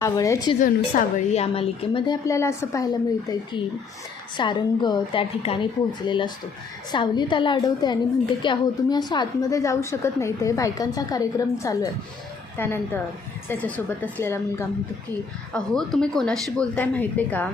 आवळ्याची जणू सावळी या मालिकेमध्ये आपल्याला असं पाहायला मिळतं की सारंग त्या ठिकाणी पोहोचलेला असतो. सावली त्याला अडवते आणि म्हणते की अहो तुम्ही असं आतमध्ये जाऊ शकत नाही ते बायकांचा कार्यक्रम चालू आहे. त्यानंतर त्याच्यासोबत असलेला मुलगा म्हणतो की अहो तुम्ही कोणाशी बोलताय माहिती आहे का?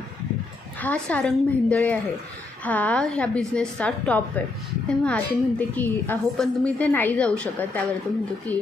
हा सारंग मेंदळे आहे. हा ह्या बिझनेसचा टॉप आहे. तेव्हा ती म्हणते की अहो पण तुम्ही इथे नाही जाऊ शकत. त्यावर तो म्हणतो की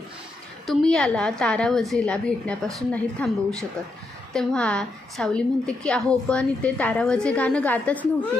तुम्ही याला तारावजेला भेटण्यापासून नाही थांबवू शकत. तेव्हा सावली म्हणते की अहो पण इथे तारावजे गाणं गातच नव्हती.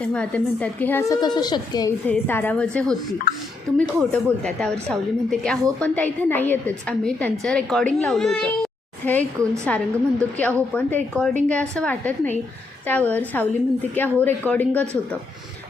तेव्हा ते म्हणतात की हे असं कसं शक्य आहे? इथे तारावजे होती. तुम्ही खोटं बोलताय. त्यावर सावली म्हणते की अहो पण त्या इथे नाही येतच. आम्ही त्यांचं रेकॉर्डिंग लावलं होतं. हे ऐकून सारंग म्हणतो की अहो पण ते रेकॉर्डिंग आहे असं वाटत नाही. त्यावर सावली म्हणते की अहो रेकॉर्डिंगच होतं.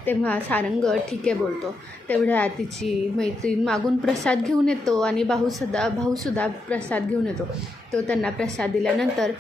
तेव्हा सारंग ठीक आहे बोलतो. तेवढ्या तिची मैत्रीण मागून प्रसाद घेऊन येतो आणि भाऊसुद्धा भाऊसुद्धा प्रसाद घेऊन येतो. तो त्यांना प्रसाद दिल्यानंतर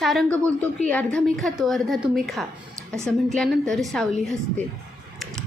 सारंग बोलतो की अर्धा मी खातो अर्धा तुम्ही खा. असं म्हटल्यानंतर सावली हसते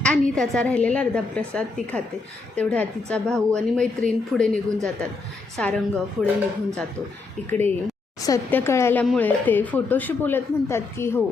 आणि त्याचा राहिलेला अर्धा प्रसाद ती खाते. तेवढ्या तिचा भाऊ आणि मैत्रीण पुढे निघून जातात. सारंग पुढे निघून जातो. इकडे सत्य कळाल्यामुळे ते फोटोशी बोलत म्हणतात की हो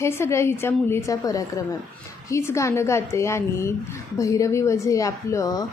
हे सगळं हिच्या मुलीचा पराक्रम आहे. हीच गाणं गाते आणि भैरवी वझे आपलं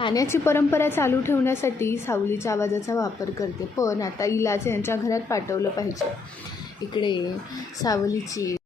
गाण्याची परंपरा चालू ठेवण्यासाठी सावलीच्या आवाजाचा वापर करते. पण आता इलाज यांच्या घरात पाठवलं पाहिजे. इकडे सावलीची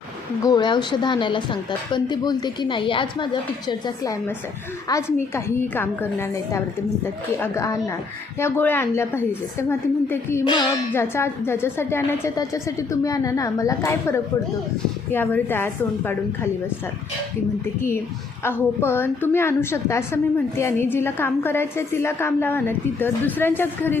गोळ्या औषधं आणायला सांगतात. पण ती बोलते की नाही आज माझा पिक्चरचा क्लायमॅक्स आहे. आज मी काहीही काम करणार नाही. त्यावरती म्हणतात की अगं आणणार. या गोळ्या आणल्या पाहिजे तेव्हा ती म्हणते की मग ज्याच्या ज्याच्यासाठी आणायचं आहे त्याच्यासाठी तुम्ही आणा ना. मला काय फरक पडतो? यावर त्या तोंड पाडून खाली बसतात. ती म्हणते की अहो पण तुम्ही आणू शकता. असं मी म्हणते आणि जिला काम करायचं आहे तिला काम लावा ना. तिथं दुसऱ्यांच्याच घरी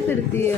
फिरते.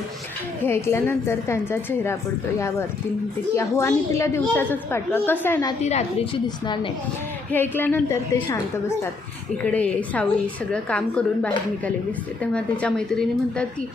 हे ऐकल्यानंतर त्यांचा चेहरा पडतो. यावर ती म्हणते की अहो आणि तिला दिवसाचंच पाठवा. कसं आहे ना ती रात्रीची दिसणार नाही. हे ऐकल्यानंतर ते शांत बसतात. इकडे सावळी सगळं काम करून बाहेर निघालेली असते. तेव्हा तिच्या मैत्रिणी म्हणतात की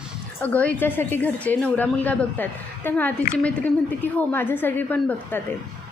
अगं हिच्यासाठी घरचे नवरा मुलगा बघतात. तेव्हा तिची मैत्रीण म्हणते की हो माझ्यासाठी पण बघतात आहे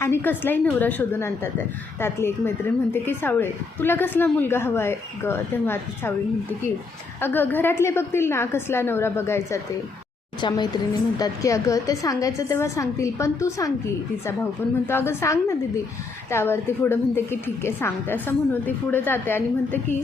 आणि कसलाही नवरा शोधून आणतात त्यातली एक मैत्रीण म्हणते की सावळे तुला कसला मुलगा हवा आहे? ग तेव्हा ती सावळी म्हणते की अगं घरातले बघतील ना कसला नवरा बघायचा ते. तिच्या मैत्रिणी म्हणतात की अगं ते सांगायचं तेव्हा सांगतील पण तू सांग की. तिचा भाऊ पण म्हणतो अगं सांग ना दिदी. त्यावर ती पुढं म्हणते की ठीक आहे सांगते. असं म्हणून ती पुढे जाते आणि म्हणते की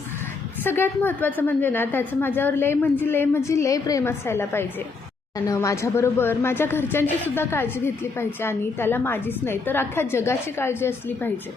सगळ्यात महत्त्वाचं म्हणजे ना त्याचं माझ्यावर लय म्हणजे लय म्हणजे लय प्रेम असायला पाहिजे. त्यानं माझ्याबरोबर माझ्या घरच्यांची सुद्धा काळजी घेतली पाहिजे आणि त्याला माझीच नाही तर अख्ख्या जगाची काळजी असली पाहिजे.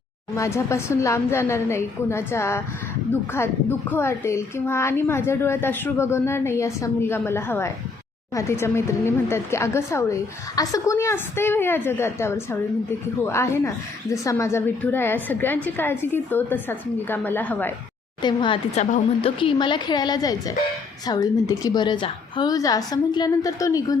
माझ्यापासून लांब जाणार नाही कुणाच्या दुःखात दुःख वाटेल किंवा आणि माझ्या डोळ्यात अश्रू बघवणार नाही असा मुलगा मला हवा आहे तिच्या मैत्रिणी म्हणतात की अगं सावळे असं कोणी असतंय व्हय या जगात? त्यावर सावळे म्हणते की हो आहे ना. जसा माझा विठुराया सगळ्यांची काळजी घेतो तसाच मुलगा मला हवा आहे. तेव्हा तिचा भाऊ म्हणतो की मला खेळायला जायचं आहे सावळी म्हणते की बरं जा. हळू जा. असं म्हटल्यानंतर तो निघून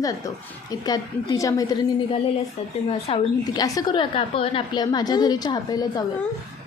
जातो. इतक्यात तिच्या मैत्रिणी निघालेल्या असतात. तेव्हा सावळी म्हणते की असं करूया का आपण? आपल्या माझ्या घरी चहा प्यायला जाऊया.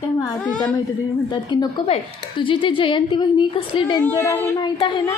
तेव्हा तिच्या मैत्रिणी म्हणतात की नको बाय तुझी ती जयंती वहिनी कसली डेंजर आहे माहीत आहे ना?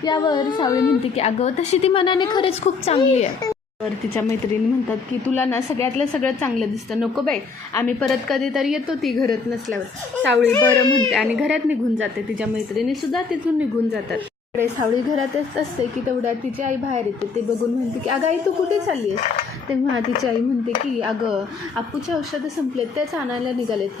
यावर सावळी म्हणते की अगं तशी ती मनाने खरंच खूप चांगली आहे. तर तिच्या मैत्रिणी म्हणतात की तुला ना सगळ्यातलं सगळं चांगलं दिसतं. नको बाई आम्ही परत कधीतरी येतो ती घरात नसल्यावर. सावळी बरं म्हणते आणि घरात निघून जाते. तिच्या मैत्रिणी सुद्धा तिथून निघून जातात. इकडे सावळी घरातच असते की तेवढ्यात तिची आई बाहेर येते. ते बघून म्हणते की अगं आई तू कुठे चालली आहेस? तेव्हा तिची आई म्हणते की अगं आपूचे औषधं संपलेत त्याच आणायला निघालेत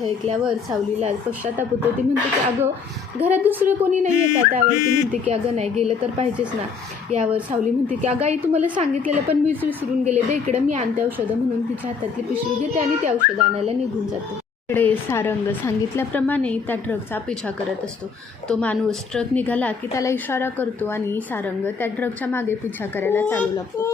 हे ऐकल्यावर सावलीला पश्चाताप होतो. ती म्हणते की अगं घरात दुसरं कोणी नाही आहे का? त्यावर ती म्हणते की अगं नाही गेलं तर पाहिजेच ना. यावर सावली म्हणते की अगं आई तुम्हाला सांगितलेलं पण मीच विसरून गेले. दे इकडं मी आणते औषधं म्हणून तिच्या हातातली पिशवी घेते आणि ते औषधं आणायला निघून जाते. इकडे सारंग सांगितल्याप्रमाणे त्या ट्रकचा पिछा करत असतो. तो माणूस ट्रक निघाला की त्याला इशारा करतो आणि सारंग त्या ट्रकच्या मागे पिछा करायला चालू लागतो.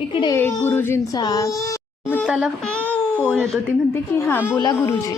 इकडे गुरुजींचा मग त्याला फोन येतो. ती म्हणते की हां बोला गुरुजी.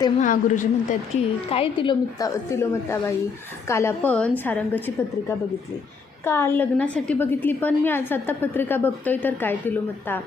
तेव्हा गुरुजी म्हणतात की काय तिलोमित्ता तिलोमत्ताबाई काल आपण सारंगाची पत्रिका बघितली. काल लग्नासाठी बघितली पण मी आज आत्ता पत्रिका बघतोय तर काय तिलोमत्ता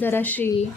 जराशी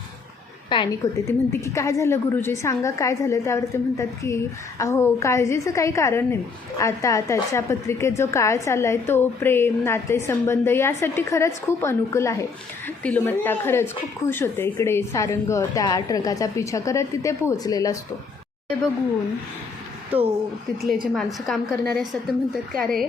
पॅनिक होते. ती म्हणते की काय झालं गुरुजी? सांगा काय झालं? त्यावर ते म्हणतात की अहो काळजीचं काही कारण नाही. आता त्याच्या पत्रिकेत जो काळ चालला आहे तो प्रेम नातेसंबंध यासाठी खरंच खूप अनुकूल आहे. तिलोमत्ता खरंच खूप खुश होते. इकडे सारंग त्या ट्रकाचा पिछा करत तिथे पोहोचलेला असतो. ते बघून तो तिथले जे माणसं काम करणारे असतात ते म्हणतात की अरे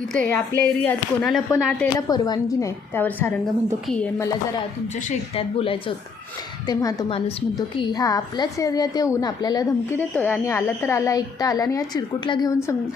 इथे आपल्या एरियात कोणाला पण आत यायला परवानगी नाही. त्यावर सारंग म्हणतो की मला जरा तुमच्याशी एकट्यात बोलायचं होतं. तेव्हा तो माणूस म्हणतो की हा आपल्याच एरियात येऊन आपल्याला धमकी देतो आहे आणि आला तर आला एकटा आला आणि या चिरकुटला घेऊन सम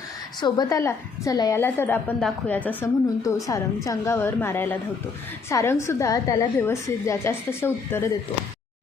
सोबत आला. चला याला तर आपण दाखवूयाच असं म्हणून तो सारंगच्या अंगावर मारायला धावतो. सारंगसुद्धा त्याला व्यवस्थित ज्याच्याच तसं उत्तर देतो.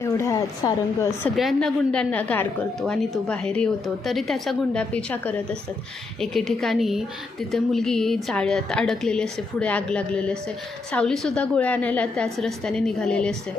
एवढ्यात सारंग सगळ्यांना गुंडांना गार करतो आणि तो बाहेर येतो तरी त्याचा गुंडा पिछा करत असतात. एके ठिकाणी तिथे मुलगी जाळ्यात अडकलेली असते पुढे आग लागलेली असते. सावलीसुद्धा गोळ्या आणायला त्याच रस्त्याने निघालेली असते.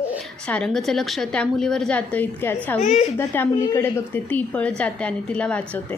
सारंगचं लक्ष त्या मुलीवर जातं इतक्यात. सावलीसुद्धा त्या मुलीकडे बघते ती पळत जाते आणि तिला वाचवते.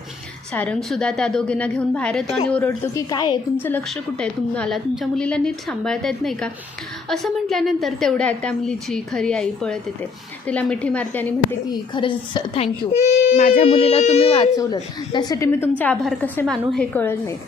सारंगसुद्धा त्या दोघींना घेऊन बाहेर येतो आणि ओरडतो की काय आहे? तुमचं लक्ष कुठं आहे? तुम्हाला तुमच्या मुलीला नीट सांभाळता येत नाही का? असं म्हटल्यानंतर तेवढ्यात त्या मुलीची खरी आई पळत येते. तिला मिठी मारते आणि म्हणते की खरंच थँक्यू माझ्या मुलीला तुम्ही वाचवलं त्यासाठी मी तुमचे आभार कसे मानू हे कळत नाही.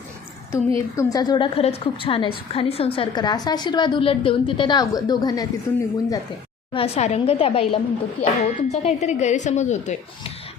तुम्ही तुमचा जोडा खरंच खूप छान आहे. सुखाने संसार करा. असा आशीर्वाद उलट देऊन तिथे दाव दोघांना तिथून निघून जाते. तेव्हा सारंग त्या बाईला म्हणतो की अहो तुमचा काहीतरी गैरसमज होतोय.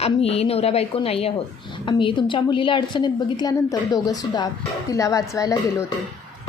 आम्ही नवरा बायको नाही आहोत. आम्ही तुमच्या मुलीला अडचणीत बघितल्यानंतर दोघंसुद्धा तिला वाचवायला गेलो होतो.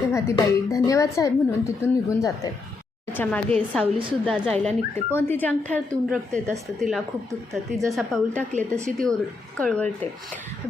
तेव्हा ती बाई धन्यवाद साहेब म्हणून तिथून निघून जाते. त्याच्यामागे सावलीसुद्धा जायला निघते. पण तिच्या अंगठ्यातून रक्त येत असतं. तिला खूप दुखतं. ती जसा पाऊल टाकले तशी ती ओर कळवळते.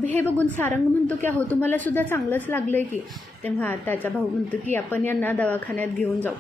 हे बघून सारंग म्हणतो की अहो तुम्हालासुद्धा चांगलंच लागलं आहे की. तेव्हा त्याचा भाऊ म्हणतो की आपण यांना दवाखान्यात घेऊन जाऊ.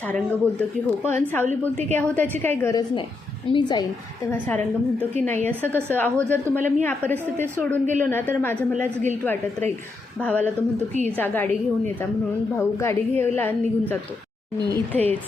सारंग बोलतो की हो पण सावली बोलते की अहो त्याची काही गरज नाही. मी जाईन. तेव्हा सारंग म्हणतो की नाही असं कसं? अहो जर तुम्हाला मी या परिस्थितीत सोडून गेलो ना तर माझं मलाच गिल्ट वाटत राहील. भावाला तो म्हणतो की जा गाडी घेऊन येता म्हणून भाऊ गाडी घ्यायला निघून जातो. मी इथेच.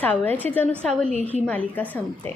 सावळ्याची जणू सावली ही मालिका संपते.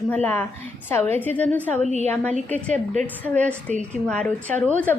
तुम्हाला सावळ्याची जणू सावली या मालिकेचे अपडेट्स हवे असतील किंवा रोजच्या रोज अप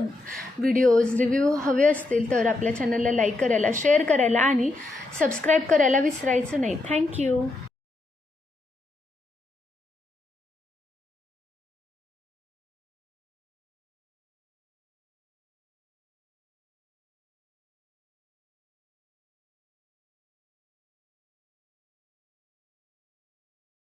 व्हिडिओज रिव्ह्यू हवे असतील तर आपल्या चॅनलला लाईक करायला शेअर करायला आणि सबस्क्राईब करायला विसरायचं नाही. थँक्यू